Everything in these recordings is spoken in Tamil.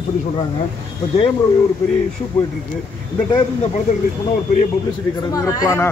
பற்றி சொல்கிறாங்க இப்போ ஜெயம் ரவி ஒரு பெரிய இஷ்யூ போயிட்டு இருக்கு இந்த டயத்தில் இந்த படத்தை ரிலீஸ் பண்ணால் ஒரு பெரிய பப்ளிசிட்டி கிடைக்குங்கிற பிளானா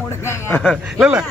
இல்லை இல்லை.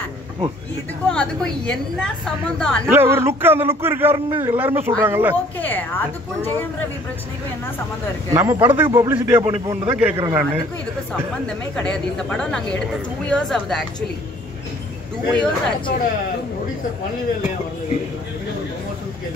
இதுக்கும் அதுக்கும் என்ன சம்பந்தம்? இல்லை ஒரு லுக்கு அந்த லுக்கு இருக்காருன்னு எல்லாருமே சொல்கிறாங்கல்ல ஓகே அதுக்கும் ஜெயம் ரவி பிரச்சனைக்கும் என்ன சம்பந்தம் இருக்கு? நம்ம படத்துக்கு பப்ளிசிட்டியாக பண்ணிப்போன்னு தான் கேட்குறேன் நான். இதுக்கும் சம்பந்தமே கிடையாது. இந்த படம் நாங்க எடுத்த டூ இயர்ஸ் ஆகுது ஆக்சுவலி டூ இயர்ஸ் ஆச்சு. ப்ரொடியூசர் பழனிவேல் ஏன் வரல? ப்ரொமோஷனுக்கு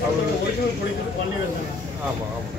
அவரோட ஒரிஜினல் ப்ரொடியூசர் பழனிவேல் தானே? ஆமாம் ஆமாம்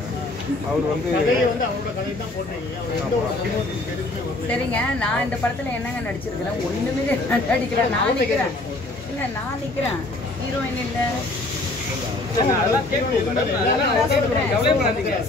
அவர் வந்து சரிங்க நான் இந்த படத்துல என்னங்க நடிச்சிருக்கிறேன்? ஒண்ணுமே நடிக்கிறேன் நான் நிக்கிறேன். இல்ல நான் நிக்கிறேன். ஹீரோயின் இல்ல.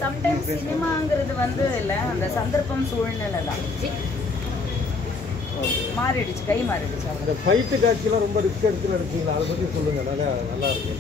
சம்டைம்ஸ் சினிமாங்கிறது வந்து இல்ல அந்த சந்தர்ப்பம் சூழ்நிலை தான். மாறிடுச்சு கை மாறிடுச்சு. இந்த ஃபைட்டு காட்சியெல்லாம் ரொம்ப ரிஸ்க் எடுத்து நடிச்சீங்களா? அதை பற்றி சொல்லுங்கள் நல்லா நல்லா இருக்கு.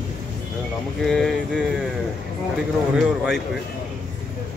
நமக்கு இது கிடைக்கிற ஒரே ஒரு வாய்ப்பு.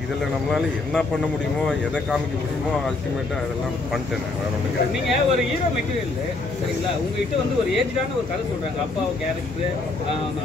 இதில் நம்மளால என்ன பண்ண முடியுமோ எதை காமிக்க முடியுமோ அல்டிமேட்டாக அதெல்லாம் பண்ணிட்டேன். வேற ஒன்றும் கிடையாது. நீங்க ஒரு ஹீரோ மெட்டீரியல் சரிங்களா? உங்ககிட்ட வந்து ஒரு ஏஜ்டான ஒரு கதை சொல்றாங்க. அப்பா கேரக்டர்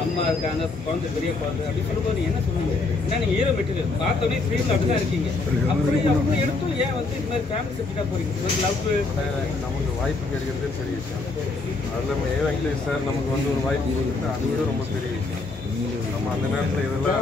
அம்மா இருக்காங்க குழந்தை பெரிய குழந்தை அப்படி சொல்லும்போது என்ன சொல்லுங்க ஏன்னா நீங்க ஹீரோ மெட்டீரியல் பார்த்தோன்னே ஸ்க்ரீன்ல அப்படிதான் இருக்கீங்க. அப்படி அப்படி எடுத்தும் ஏன் வந்து இந்த மாதிரி ஃபேமிலி செப்டிக்கா போறீங்க? ஒரு லவ் நமக்கு வாய்ப்பு கிடைக்கிறதே பெரிய விஷயம். அதில் ஏ வெங்கடேஷ் சார் நமக்கு வந்து ஒரு வாய்ப்பு கொடுக்குறது அது விட ரொம்ப பெரிய விஷயம். நம்ம அந்த நேரத்தில் இதெல்லாம்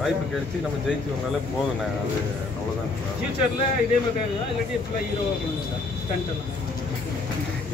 வாய்ப்பு கிடைச்சி நம்ம ஜெயிச்சு வந்தாலே போதுண்ணே அது அவ்வளோதான் ஃபியூச்சர்ல இதே மாதிரி இல்லாட்டி ஃபுல்லாக ஹீரோ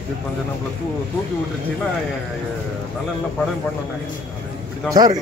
இது கொஞ்சம் நம்மளை தூ தூக்கி விட்டுருச்சுன்னா நல்ல நல்ல படம் தான் சார்.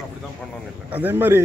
அதே மாதிரி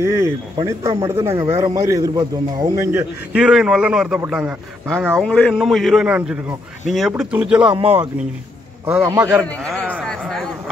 பனிதா மடத்தை நாங்கள் வேற மாதிரி எதிர்பார்த்து வந்தோம். அவங்க இங்கே ஹீரோயின் வரலன்னு வருத்தப்பட்டாங்க. நாங்கள் அவங்களே இன்னமும் ஹீரோயினாக நினச்சிட்டு இருக்கோம். நீங்கள் எப்படி துணிச்சலாக அம்மா வாக்குனீங்க? அதாவது அம்மா கேரக்டர்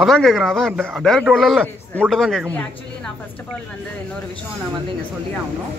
அதான் கேட்குறேன் அதான் டேரக்டர் வரல உங்கள்கிட்ட தான் கேட்க முடியும். ஃபர்ஸ்ட் ஆஃப் ஆல் வந்து இன்னொரு விஷயம் நான் வந்து இங்கே சொல்லி ஆகணும்.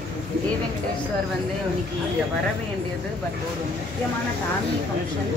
ஏ வெங்கடேஷ் சார் வந்து இன்னைக்கு இங்கே வர வேண்டியது பட் ஒரு முக்கியமான ஃபேமிலி ஃபங்க்ஷன்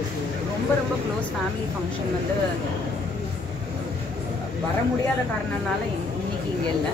ரொம்ப ரொம்ப க்ளோஸ் ஃபேமிலி ஃபங்க்ஷன் வந்து வர முடியாத காரணனால இன்- இன்னைக்கு இங்கே இல்லை.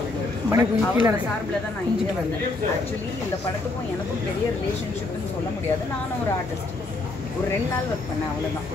அவரோட சார்பில் தான் நான் இங்கே வந்தேன். ஆக்சுவலி இந்த படத்துக்கும் எனக்கும் பெரிய ரிலேஷன்ஷிப்னு சொல்ல முடியாது. நானும் ஒரு ஆர்டிஸ்ட் ஒரு ரெண்டு நாள் ஒர்க் பண்ணேன் அவ்வளோதான்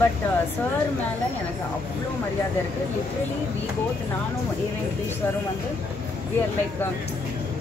பட் சார் மேலே எனக்கு அவ்வளோ மரியாதை இருக்குது லிட்ரலி வி போத் நானும் ஏ வெங்கடேஷ் சாரும் வந்து வி ஆர் லைக்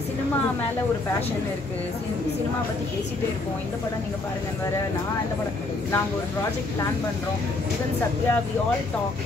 சினிமா மேலே ஒரு பேஷன் இருக்குது சினிமா பற்றி பேசிகிட்டே இருப்போம். இந்த படம் நீங்கள் பாருங்கள் வேறு நான் இந்த படம் நாங்கள் ஒரு ப்ராஜெக்ட் பிளான் பண்ணுறோம் even Sathya we all talk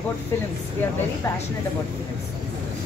about films we are very passionate about films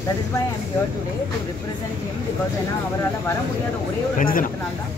that is why I'm here today to represent him because ஏன்னா அவரால் வர முடியாத ஒரே ஒரு காரணத்தினால தான்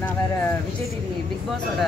நான் வேற விஜய் டிவி பிக் பாஸோட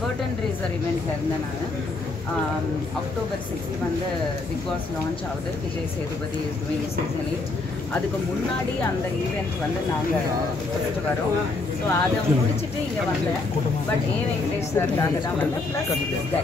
கர்டன் ரேசர் இவெண்ட்டில் இருந்தேன் நான். அக்டோபர் சிக்ஸ்த் வந்து பிக் பாஸ் லான்ச் ஆகுது. Vijay Sethupathi is doing season eight அதுக்கு முன்னாடி அந்த ஈவெண்ட் வந்து நாங்கள் ஃபஸ்ட்டு வரோம். ஸோ அதை முடிச்சுட்டு இங்கே வந்தேன். பட் ஏ வெங்கடேஷ் சார் தான் வந்தேன். ப்ளஸ் கை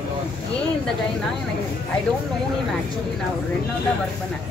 ஏன் இந்த கைனா எனக்கு I don't know him actually நான் ஒரு ரெண்டு நாள் தான் ஒர்க் பண்ணேன்.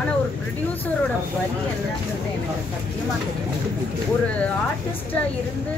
ஆனால் ஒரு ப்ரொடியூசரோட வரி என்னங்கிறது எனக்கு சத்தியமாக தெரியும் ஒரு ஆர்டிஸ்டாக இருந்து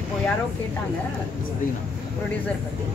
இப்போ யாரோ கேட்டாங்க ப்ரொடியூசர் பற்றி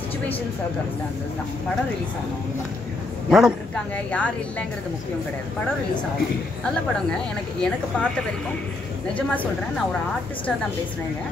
சுச்சுவேஷன் சர்க்கம்ஸ்டான்சஸ் தான். படம் ரிலீஸ் ஆகும் மேடம். இருக்காங்க யார் இல்லைங்கிறது முக்கியம் கிடையாது. படம் ரிலீஸ் ஆகும் நல்ல படங்க. எனக்கு எனக்கு பார்த்த வரைக்கும் நிஜமாக சொல்கிறேன் நான் ஒரு ஆர்டிஸ்டாக தான் பேசுகிறேங்க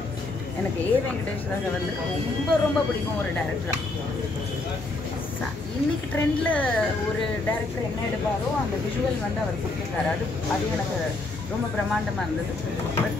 எனக்கு ஏ வெங்கடேஷ் சார் வந்து ரொம்ப ரொம்ப பிடிக்கும் ஒரு டேரக்டராக இன்னைக்கு ட்ரெண்டில் ஒரு டைரக்டர் என்ன எடுப்பாரோ அந்த விஷுவல் வந்து அவர் கொடுத்துருக்காரு. அது அது எனக்கு ரொம்ப பிரம்மாண்டமாக இருந்தது. But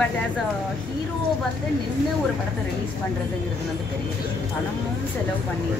but as a hero வந்து நின்று ஒரு படத்தை ரிலீஸ் பண்ணுறதுங்கிறது வந்து பெரிய விஷயம் பணமும் செலவு பண்ணி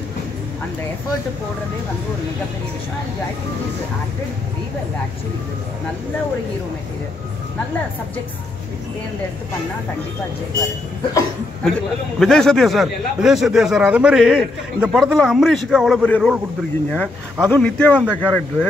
அந்த எஃபர்ட் போடுறதே வந்து ஒரு மிகப்பெரிய விஷயம். And I think is acted very well actually நல்ல ஒரு ஹீரோ மெட்டீரியல் நல்ல சப்ஜெக்ட்ஸ் தேர்ந்தெடுத்து பண்ணால் கண்டிப்பாக ஜெயிப்பார் விஜய் சத்யா சார் விஜய் சத்யா சார் அதே மாதிரி இந்த படத்தில் அம்ரீஷுக்கு அவ்வளோ பெரிய ரோல் கொடுத்துருக்கீங்க. அதுவும் நித்யானந்த கேரக்டர்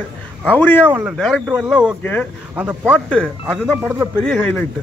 அவரு ஏன் வரல டேரக்டர் வரல ஓகே அந்த பாட்டு அதுதான் படத்தில் பெரிய ஹைலைட்டு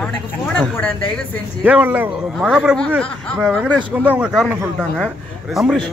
அவனுக்கு ஃபோனை போட தயவு செஞ்சு. ஏன் வரல மகாபிரபுக்கு வெங்கடேஷ்க்கு வந்து அவங்க காரணம் சொல்லிட்டாங்க. அம்ரீஷ்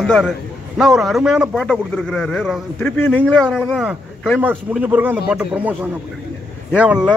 வந்தார். நான் ஒரு அருமையான பாட்டை கொடுத்துருக்கிறாரு. திருப்பி நீங்களே அதனால தான் கிளைமாக்ஸ் முடிஞ்ச பிறகு அந்த பாட்டை ப்ரொமோஷன் பண்ணிருக்கீங்க ஏன் வரல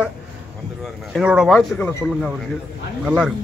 எங்களோட வாழ்த்துக்களை சொல்லுங்கள் அவருக்கு. நல்லா இருக்கு.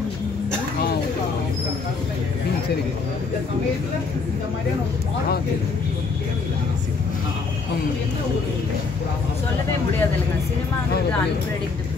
சொல்லவே முடியாது இல்லைங்க சினிமாங்கிறது அன்பிரடிக்டபிள்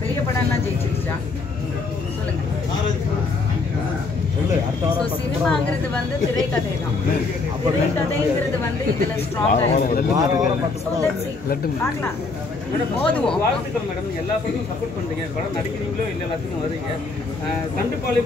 பெரிய படம்லாம் ஜெயிச்சிருச்சா? சொல்லுங்க. சினிமாங்கிறது வந்து திரைக்கதை தான் திரைக்கதைங்கிறது வந்து இதுல ஸ்ட்ராங்கா பார்க்கலாம். வாழ்த்துக்கள் மேடம் எல்லா படமும் சப்போர்ட் பண்றீங்க. படம் நடிக்கிறீங்களோ இல்லை எல்லாத்துக்கும் வரீங்க.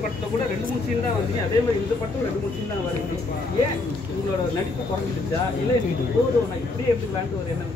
படத்துல கூட ரெண்டு மூணு சீன் தான் வந்தீங்க அதே மாதிரி இந்த படத்துல ரெண்டு மூணு சீன் தான் வருது ஏன் உங்களோட நடிப்பு குறைஞ்சிடுச்சா? இல்லை நீங்க போதும் நான் இப்படியே எடுத்துக்கலான்ட்டு ஒரு எண்ணம்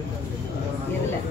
இதுலயா?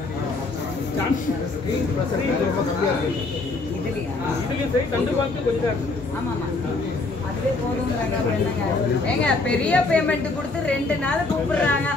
இதுலயும் சரி கொஞ்சம் தான் இருக்கு. ஏங்க பெரிய பேமெண்ட் கொடுத்து ரெண்டு நாள் கூப்பிடுறாங்க.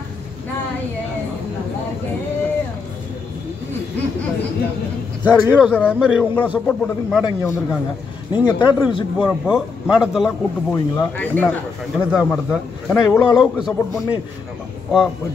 சார் ஹீரோ சார் அது மாதிரி உங்களை சப்போர்ட் பண்ணுறதுக்கு மேடம் இங்கே வந்திருக்காங்க. நீங்கள் தேட்டர் விசிட் போகிறப்போ மேடத்தெல்லாம் கூப்பிட்டு போவீங்களா? என்ன? வினிதா மேடத்தை ஏன்னா இவ்வளோ அளவுக்கு சப்போர்ட் பண்ணி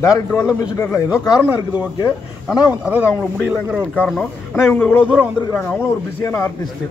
டேரக்டர் வரல மியூசிக் டேரக்டர் ஏதோ காரணம் இருக்குது ஓகே ஆனால் அதாவது அவங்களுக்கு முடியலங்கிற ஒரு காரணம். ஆனால் இவங்க இவ்வளோ தூரம் வந்திருக்கிறாங்க. அவங்களும் ஒரு பிஸியான ஆர்டிஸ்ட்டு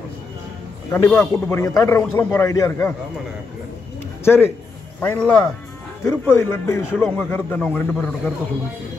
கண்டிப்பாக கூப்பிட்டு போகிறீங்க தேட்டர் ரவுண்ட்ஸ்லாம் போகிற ஐடியா இருக்கா? சரி ஃபைனலாக திருப்பதி லட்டு இஷ்யூவில் உங்கள் கருத்து என்ன? உங்கள் ரெண்டு பேரோட கருத்தை சொல்லுங்கள்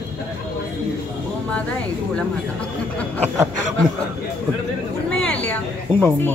உண்மை உண்மை.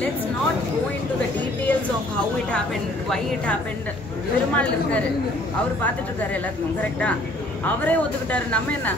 Let's not go into the details of how it happen why it happen Perumal இருக்காரு. அவர் பார்த்துட்டு இருக்காரு எல்லாத்தையும் கரெக்டா அவரே ஒத்துக்கிட்டாரு. நம்ம என்ன?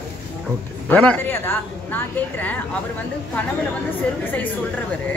ஓகே ஏன்னா தெரியாதா? நான் கேக்குறேன். அவர் வந்து கனவுல வந்து செருப்பு சைஸ் சொல்றவரு.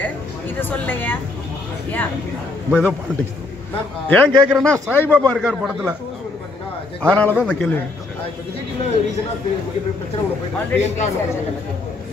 இத சொல்ல ஏன்? ஏன் இப்போ ஏதோ பாலிடிக்ஸ் ஏன் கேட்குறேன்னா சாய்பாபா இருக்கார் படத்தில். அதனால தான் இந்த கேள்வி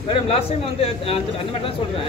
மேடம் லாஸ்ட் டைம் வந்து அந்த அந்த மாதிரி தான் சொல்றேன்.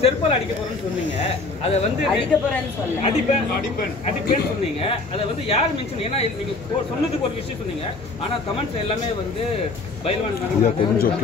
செருப்பால் அடிக்க போறேன்னு சொன்னீங்க. அதை வந்து அடிக்க போறேன்னு சொல்ல அடிப்பேன். அடிப்பேன். அடிப்பேன்னு சொன்னீங்க. அதை வந்து யார் மென்ஷன் ஏன்னா நீங்க சொ- சொன்னதுக்கு ஒரு விஷயம் சொன்னீங்க. ஆனா கமெண்ட்ஸ் எல்லாமே வந்து கொஞ்சம்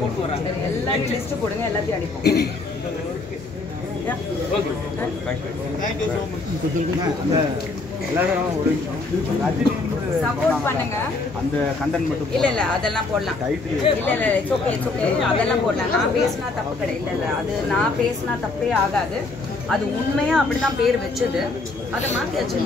போட்டு வராங்க எல்லாரும் லிஸ்ட் போடுங்க எல்லாத்தையும் அடிப்போம். ஓகே. சப்போர்ட் பண்ணுங்க. அந்த கண்டென்ட் மட்டும் இல்ல இல்ல அதெல்லாம் போடலாம். இல்ல இல்ல இட்ஸ் ஓகே இட்ஸ் ஓகே அதெல்லாம் போடலாம். நான் பேசினா தப்பு கிடையாது. இல்ல இல்ல அது நான் பேசினா தப்பே ஆகாது. அது உண்மையா அப்படிதான் பேர் வச்சது. அதை மாத்தியாச்சு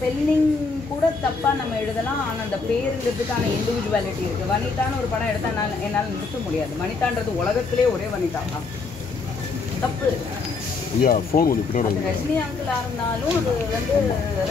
ஸ்பெல்லிங் கூட தப்பா நம்ம எழுதலாம். ஆனா அந்த பேருங்கிறதுக்கான இண்டிவிஜுவாலிட்டி இருக்கு. வனிதான்னு ஒரு படம் எடுத்தா என்னால என்னால நிறுத்த முடியாது. வனிதான்றது உலகத்திலே ஒரே வனிதா. தான் தப்பு. ஐயா ஃபோன் ஒன்று பின்னாடி ரஜினி அங்கிளா இருந்தாலும் அது வந்து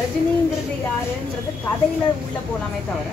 ரஜினிங்கிறது யாருன்றது கதையில உள்ள போலாமே தவிர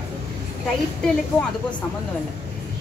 டைட்டிலுக்கும் அதுக்கும் சம்மந்தம் இல்லை.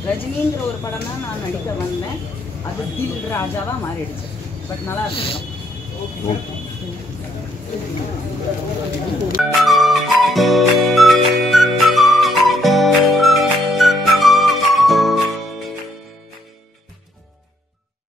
ரஜினிங்கிற ஒரு படம் தான் நான் நடிக்க வந்தேன். அது தில் ராஜாவா மாறிடுச்சு. பட் நல்லா இருக்கு ఓకే